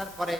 তারপরে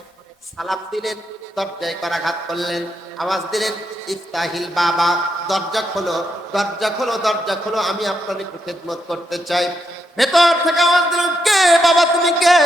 সালাম দিলেন, দরজায় করাঘাত করলেন, আওয়াজ দিলেন, ইফতাহিল বাবা, দরজা খোলো দরজা খোলো দরজা খোলো, আমি আপনার একটু খেদমত করতে চাই। ভেতর থেকে আওয়াজ দিলেন, কে বাবা তুমি কে?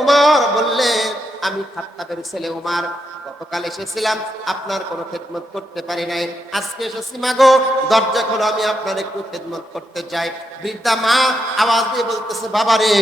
উমার বললেন আমি খাত্তাবের ছেলে উমার, গতকাল এসেছিলাম, আপনার কোনো খেদমত করতে পারি নাই। আজকে এসেছি মাগো, দরজা খোলো, আমি আপনার একটু খেদমত করতে চাই। বৃদ্ধা মা আওয়াজ দিয়ে বলতেছে, বাবারে,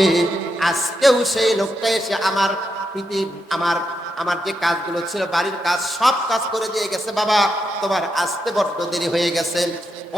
আজকেও সেই লোকটা এসে আমার প্রীতি আমার আমার যে কাজগুলো ছিল, বাড়ির কাজ, সব কাজ করে দিয়ে গেছে, বাবা। তোমার আসতে বড্ড দেরি হয়ে গেছে।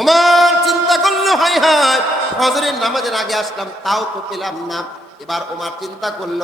ওমার চিন্তা করল হাই হাই ফজরের নামাজের আগে আসলাম, তাও তো পেলাম না। এবার ওমার চিন্তা করল,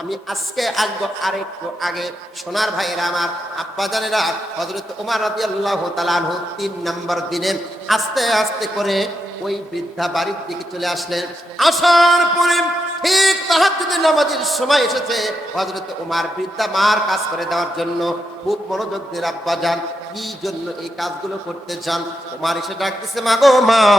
আমি আজকে আসব আরেকটু আগে। সোনার ভাইয়েরা আমার আব্বাজানেরা হজরত ওমার রাজি আল্লাহ তালানহু তিন নম্বর দিনে আস্তে আস্তে করে ওই বৃদ্ধা বাড়ির দিকে চলে আসলেন। আসার পরে ঠিক তাহাজ্জুদের নামাজের সময় এসেছে। হযরত উমার বৃদ্ধা মার কাজ করে দেওয়ার জন্য খুব মনোযোগ দিয়ে আব্বা যান, কি জন্য এই কাজগুলো করতে চান? উমার এসে ডাকতেছে মা গো মা,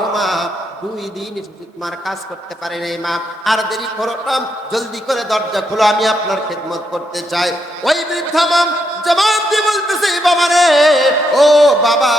ও মা দুই দিন তোমার কাজ করতে পারে নাই, মা। আর দেরি করো জলদি করে দরজা খোলো, আমি আপনার খেদমত করতে চাই। ওই বৃদ্ধা মাম জবাব দিয়ে বলতেছে বাবা রে, ও বাবা,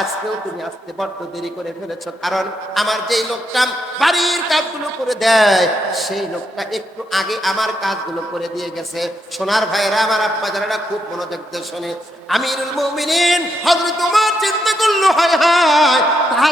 আজকেও তুমি আসতে বড্ড দেরি করে ফেলেছো, কারণ আমার যেই লোকটা বাড়ির কাজগুলো করে দেয়, সেই লোকটা একটু আগে আমার কাজগুলো করে দিয়ে গেছে। সোনার ভাইয়েরা, আমার আব্বা যারা খুব মনোযোগ দিয়ে শোনে। আমিরুল মুমিনিন হযরত ওমর চিন্তা করল, হায় হায়।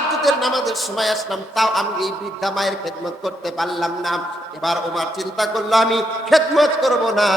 তাহাজ্জুদের নামাজের সময় আসলাম, তাও আমি এই বৃদ্ধা মায়ের খেদমত করতে পারলাম না। এবার ওমর চিন্তা করল, আমি খেদমত করব না।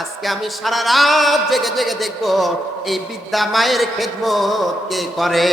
আজকে আমি সারা রাত জেগে জেগে দেখব, এই বৃদ্ধা মায়ের খেদমত কে করে?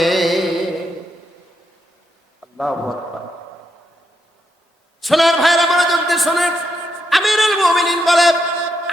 সোনার ভাইরা শোনেন। আমিরুল বলে,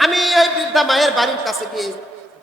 আমি বৃদ্ধা মায়ের বাড়ির কাছে গিয়ে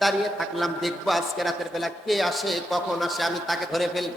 দাঁড়িয়ে থাকলাম, দেখব আজকে রাতের বেলা কে আসে, কখন আসে, আমি তাকে ধরে ফেলব।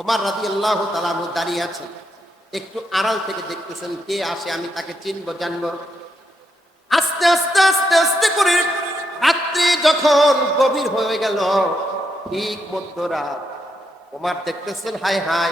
ওমর রাজি আল্লাহ তালানু দাঁড়িয়ে আছে। একটু আড়াল থেকে দেখতেছেন কে আসে, আমি তাকে চিনবো, জানব। আস্তে আস্তে আস্তে আস্তে করে রাত্রি যখন গভীর হয়ে গেল, ঠিক মধ্যরাত। ওমার দেখতেছেন, হাই হাই,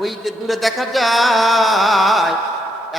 ওই যে দূরে দেখা যায়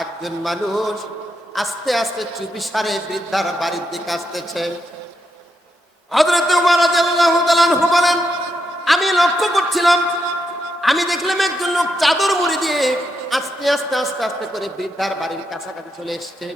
একজন মানুষ আস্তে আস্তে চুপি সারে বৃদ্ধার বাড়ির দিকে আসতেছে। হজরত উমার তাআলা আনহু বলেন, আমি লক্ষ্য করছিলাম আমি দেখলাম একজন লোক চাদর মুড়ি দিয়ে আস্তে আস্তে আস্তে আস্তে করে বৃদ্ধার বাড়ির কাছাকাছি চলে এসছে।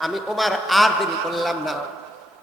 আমি ওমার আর দেরি করলাম না।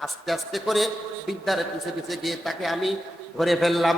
আস্তে আস্তে করে বৃদ্ধার পিছে পিছে গিয়ে তাকে আমি ধরে ফেললাম।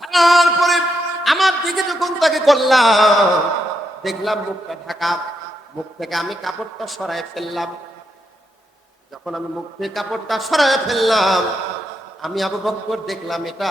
তারপরে আমার দিকে যখন তাকে করলাম, দেখলাম মুখটা ঢাকা। মুখ থেকে আমি কাপড়টা সরায় ফেললাম। যখন আমি মুখ থেকে কাপড়টা সরায় ফেললাম, আমি আবু বক্কর দেখলাম এটা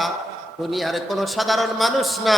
দুনিয়ার কোনো সাধারণ মানুষ না।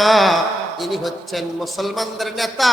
ইনি হচ্ছেন মুসলমানদের নেতা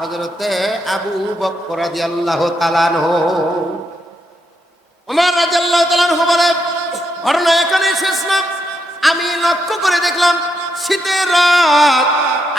হজরতে আবু বক্কর রাদিয়াল্লাহু তাআলাহু ওমর রাদিয়াল্লাহু তাআলাহু বলে, ঘটনা এখানে শেষ না। আমি লক্ষ্য করে দেখলাম, শীতের রাত।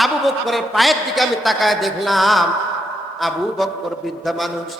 আবু বক্করের পায়ের দিকে আমি তাকায় দেখলাম, আবু বক্কর বৃদ্ধ মানুষ।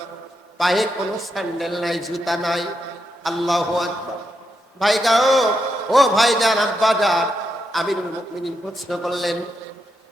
পায়ে কোনো স্যান্ডেল নাই, জুতা নাই। আল্লাহ ভাই গাও ও ভাই যান, আব্বা যান। আমিরুল মুকমিনিন প্রশ্ন করলেন,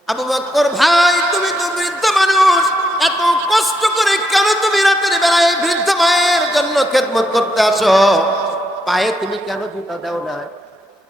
আবু বকর ভাই, তুমি তো বৃদ্ধ মানুষ। এত কষ্ট করে কেন তুমি রাতের বেলায় বৃদ্ধ মায়ের জন্য খেদমত করতে আসো? পায়ে তুমি কেন জুতা দাও না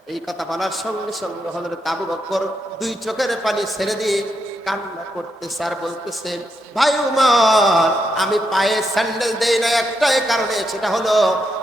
এই কথা বলার সঙ্গে সঙ্গে হজরত আবু বকর দুই চোখের পানি ছেড়ে দিয়ে কান্না করতে স্যার বলতেছেন, ভাই উমার, আমি পায়ে স্যান্ডেল দেই না একটাই কারণে, সেটা হলো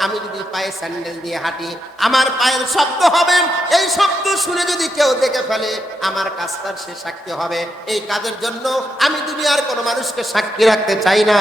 আমি যদি পায়ে স্যান্ডেল দিয়ে হাঁটি, আমার পায়ের শব্দ হবে। এই শব্দ শুনে যদি কেউ দেখে ফেলে, আমার কাজটার সে সাক্ষী হবে। এই কাজের জন্য আমি দুনিয়ার কোনো মানুষকে সাক্ষী রাখতে চাই না।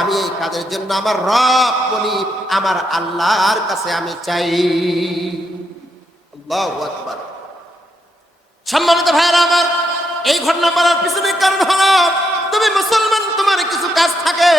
আমি এই কাজের জন্য আমার রব বলি আমার আল্লাহর কাছে আমি চাই। আল্লাহু আকবার। সম্মানিত ভাইয়েরা আমার ঘটনা বলার পিছনে কারণ হলো তুমি মুসলমান তোমার কিছু কাজ থাকে।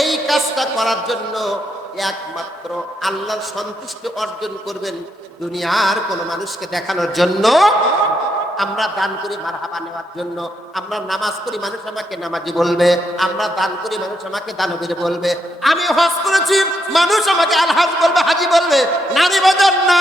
এই কাজটা করার জন্য একমাত্র আল্লাহর সন্তুষ্টি অর্জন করবেন দুনিয়ার কোন মানুষকে দেখানোর জন্য। আমরা দান করি মারহাবা নেওয়ার জন্য, আমরা নামাজ করি মানুষ আমাকে নামাজি বলবে, আমরা দান করি মানুষ আমাকে দানবীর বলবে। আমি হজ করেছি, মানুষ আমাকে আলহাজ বলবে হাজি বলবে নারী বাজার না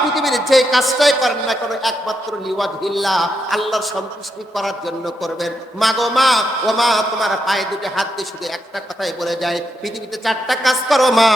পৃথিবীর যে কাজটাই করেন না কেন, একমাত্র লিওয়াজ হিল্লা, আল্লাহর সন্তুষ্টি করার জন্য করবেন। মা গো মা, ও মা, তোমার পায়ে দুটো হাত দিয়ে শুধু একটা কথাই বলে যায়, পৃথিবীতে চারটা কাজ করো মা।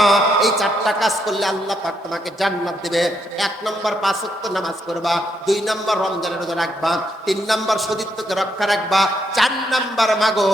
এই চারটা কাজ করলে আল্লাহ পাক তোমাকে জান্নাত দিবে। এক নম্বর পাঁচ ওয়াক্ত নামাজ করবা দুই নম্বর রমজানের রোজা রাখবা, তিন নম্বর সতীত্বকে রক্ষা রাখবা চার নাম্বার মাগো,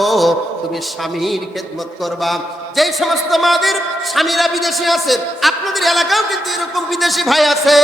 তুমি স্বামীর খেদমত করবা। যে সমস্ত মাদের স্বামীরা বিদেশে আছে, আপনাদের এলাকাও কিন্তু এরকম বিদেশি ভাই আছে।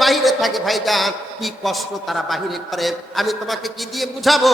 বাইরে থাকে ভাইজান কি কষ্ট তারা বাহিরে করে? আমি তোমাকে কি দিয়ে বুঝাবো?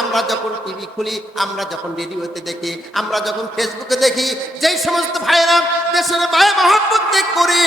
আমরা যখন টিভি খুলি, আমরা যখন রেডিওতে দেখি, আমরা যখন ফেসবুকে দেখি, যেই সমস্ত ভাইয়েরা দেশের মায়া মহব্বত ত্যাগ করে,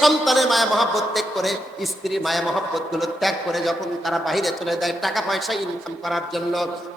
সন্তানের মায়া মহব্বত ত্যাগ করে, স্ত্রীর মায়া মহব্বতগুলো ত্যাগ করে যখন তারা বাহিরে চলে যায় টাকা পয়সা ইনকাম করার জন্য,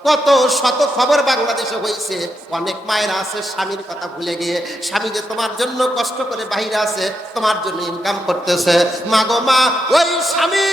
কত শত খবর বাংলাদেশে হয়েছে অনেক মায়েরা আছে, স্বামীর কথা ভুলে গিয়ে, স্বামী যে তোমার জন্য কষ্ট করে বাহিরে আছে, তোমার জন্য ইনকাম করতেছে। মা গো মা, ওই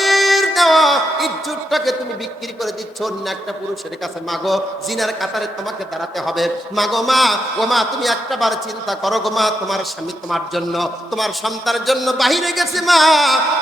স্বামীর দেওয়া ইজ্জতটাকে তুমি বিক্রি করে দিচ্ছ, অন্য একটা পুরুষের কাছে। মাগো, জিনার কাতারে তোমাকে দাঁড়াতে হবে। মাগো মা, ও মা, তুমি একটা বার চিন্তা করো গো মা, তোমার স্বামী তোমার জন্য, তোমার সন্তানের জন্য বাহিরে গেছে মা।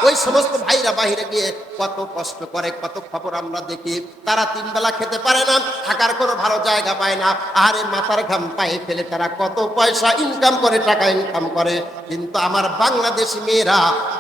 ওই সমস্ত ভাইরা বাহিরে গিয়ে কত কষ্ট করে, কত খবর আমরা দেখি। তারা তিন বেলা খেতে পারে না, থাকার কোনো ভালো জায়গা পায় না। আরে মাথার ঘাম পায়ে ফেলে তারা কত পয়সা ইনকাম করে, টাকা ইনকাম করে। কিন্তু আমার বাংলাদেশি মেয়েরা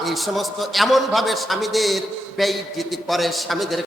এই সমস্ত এমনভাবে স্বামীদের ব্যয় করে, স্বামীদের